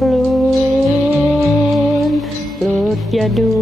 กลืนโปรดอย่าดู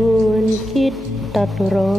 นคิดตัดรอ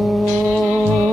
น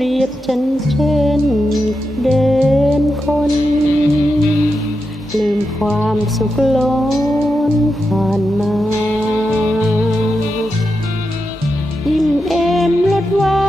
รียบฉันเช่นเดินคน ลืมความสุขล้นผ่านมาอิ่มเอมรสหวา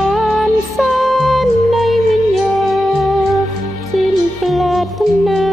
นซ่านในวิญญาณสิ้นปรารถนา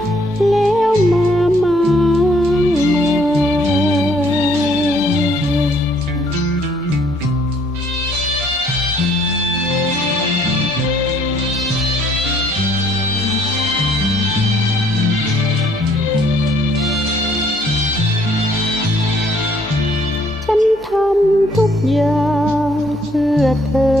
ยาวเพื่อเธอ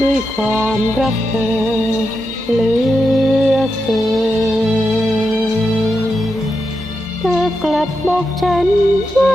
ด้วยความรักเธอเหลือเกินเธอกลับบอกฉันว่า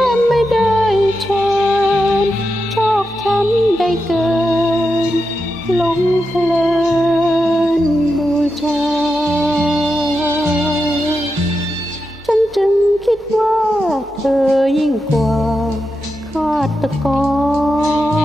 กว่าฆาตกร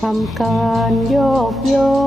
ทำการโยกย้อ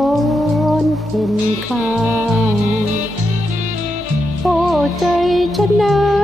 นเห็นข้าโอ้ใจฉันะ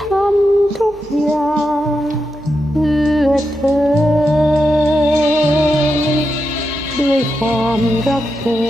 ทำทุกอย่างเพื่อเธอ ด้วยความรักเธอ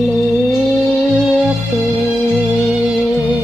เหลือเกิ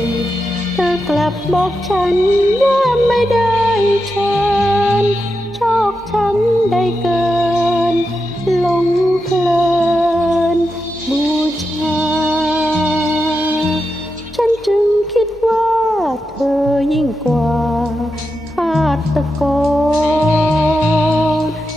นเธอกลับบอกฉันว่าไม่ได้ฉันชอกช้ำได้เกินาตกร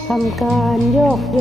ทำการโยกโย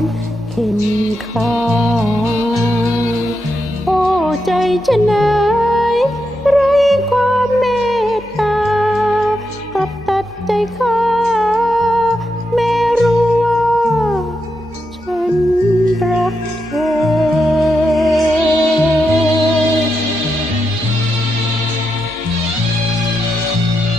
นเข็นขาโอ้ใจฉันไหน